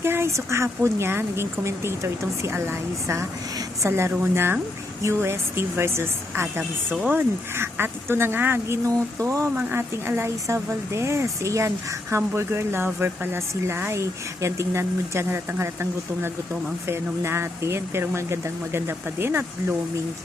Guys, so kahapon nga, naging commentator itong si Eliza sa laro ng UST versus Adamson. At ito na nga, ginutom ang ating Eliza Valdez. Ayan, hamburger lover pala sila eh. Yan, tingnan mo dyan, halatang halatang gutom na gutom ang phenom natin. Pero magandang maganda pa din at blooming.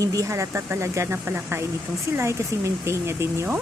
Hindi halata talaga na palakain itong sila eh, kasi maintain niya din yung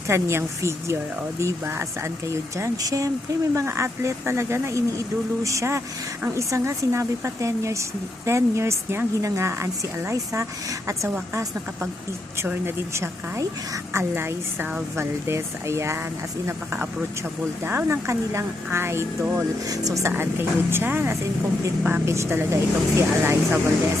kanyang figure. O, di ba? Saan kayo dyan? Siyempre, may mga athlete talaga na iniidolo siya. Ang isa nga, sinabi pa 10 years, 10 years niya ang hinangaan si Eliza at sa wakas nakapag-picture na din siya kay Eliza Valdez. Ayan, as in napaka-approachable daw ng kanilang idol. So, saan kayo dyan? As in, complete package talaga itong si Eliza Valdez.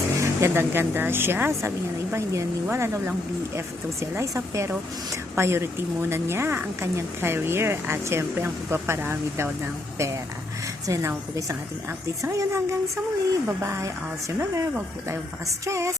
Gandang-ganda siya. Sabi niya na iba, hindi naniwala daw lang BF itong si Eliza, pero priority muna niya ang kanyang career at syempre ang pagpaparami daw ng pera. So yun lang po guys ang ating update. So ngayon hanggang sa muli. Bye-bye. Also remember, wag po tayong paka-stress.